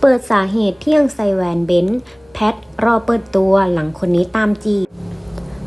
เปิดสาเหตุที่ยังใส่แหวนเบนซ์แพทรอเปิดตัวหลังคนนี้ตามจีบ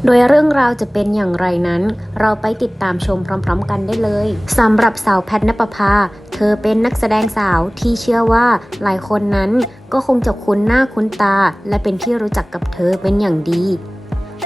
โดยเรื่องราวจะเป็นอย่างไรนั้น เราไปติดตามชมพร้อม ๆ กันได้เลยสำหรับสาวแพทนปภา เธอเป็นนักแสดงสาวที่เชื่อว่าหลายคนนั้นก็คงจะคุ้นหน้าคุ้นตา และเป็นที่รู้จักกับเธอเป็นอย่างดี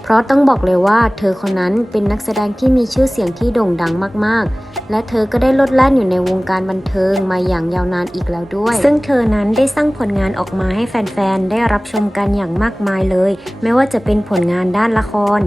เพราะต้องบอกเลยว่าเธอคนนั้นเป็นนักแสดงที่มีชื่อเสียงที่โด่งดังมากๆ และเธอก็ได้ลดแล่นอยู่ในวงการบันเทิงมาอย่างยาวนานอีกแล้วด้วย ซึ่งเธอนั้นได้สร้างผลงานออกมาให้แฟนๆ ได้รับชมกันอย่างมากมายเลย ไม่ว่าจะเป็นผลงานด้านละคร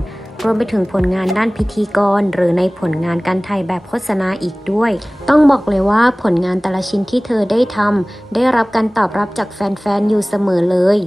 รวมไปถึงผลงานด้านพิธีกร หรือในผลงานการถ่ายแบบโฆษณาอีกด้วย ต้องบอกเลยว่าผลงานแต่ละชิ้นที่เธอได้ทำได้รับการตอบรับจากแฟนๆ อยู่เสมอเลย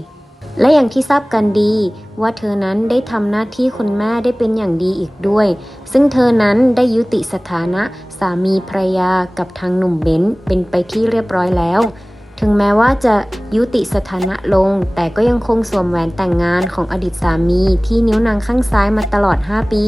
และอย่างที่ทราบกันดี ว่าเธอนั้นได้ทำหน้าที่คุณแม่ได้เป็นอย่างดีอีกด้วย ซึ่งเธอนั้นได้ยุติสถานะสามีภรรยากับทางหนุ่มเบนซ์เป็นไปที่เรียบร้อยแล้ว ถึงแม้ว่าจะยุติสถานะลง แต่ก็ยังคงสวมแหวนแต่งงานของอดีตสามีที่นิ้วนางข้างซ้ายมาตลอด 5 ปี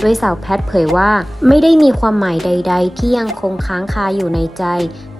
โดยสาวแพทเผยว่า ไม่ได้มีความหมายใด ๆ ที่ยังคงค้างคาอยู่ในใจ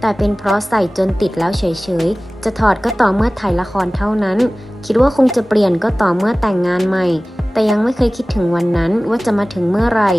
แต่เป็นเพราะใส่จนติดแล้วเฉยๆ จะถอดก็ต่อเมื่อถ่ายละครเท่านั้น คิดว่าคงจะเปลี่ยนก็ต่อเมื่อแต่งงานใหม่ แต่ยังไม่เคยคิดถึงวันนั้นว่าจะมาถึงเมื่อไหร่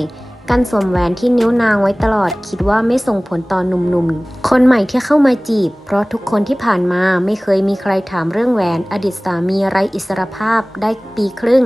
การสวมแหวนที่นิ้วนางไว้ตลอด คิดว่าไม่ส่งผลต่อหนุ่มๆ คนใหม่ที่เข้ามาจีบ เพราะทุกคนที่ผ่านมาไม่เคยมีใครถามเรื่องแหวน อดีตสามีไร้อิสรภาพได้ปีครึ่ง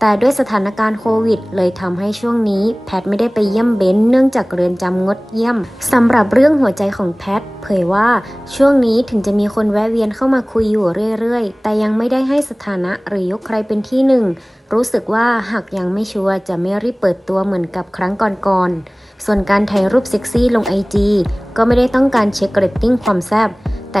แต่ด้วยสถานการณ์โควิด เลยทำให้ช่วงนี้แพทไม่ได้ไปเยี่ยมเบนเนื่องจากเรือนจำงดเยี่ยมสำหรับเรื่องหัวใจของแพทเผยว่าช่วงนี้ถึงจะมีคนแวะเวียนเข้ามาคุยอยู่เรื่อยๆ แต่ยังไม่ได้ให้สถานะหรือยกใครเป็นที่หนึ่ง รู้สึกว่าหากยังไม่ชัวร์จะไม่รีบเปิดตัวเหมือนกับครั้งก่อนๆ ส่วนการถ่ายรูปเซ็กซี่ลงไอจีก็ไม่ได้ต้องการเช็คเรตติ้งความแซบแต่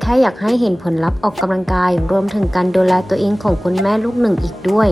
แค่อยากให้เห็นผลลัพธ์ออกกำลังกาย รวมถึงการดูแลตัวเองของคุณแม่ลูกหนึ่งอีกด้วย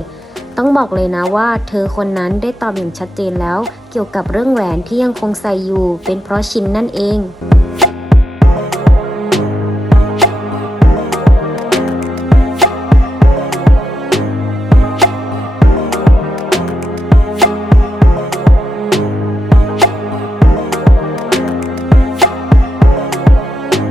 ต้องบอกเลยนะว่าเธอคนนั้นได้ตอบอย่างชัดเจนแล้ว เกี่ยวกับเรื่องแหวนที่ยังคงใส่อยู่ เป็นเพราะชินนั่นเอง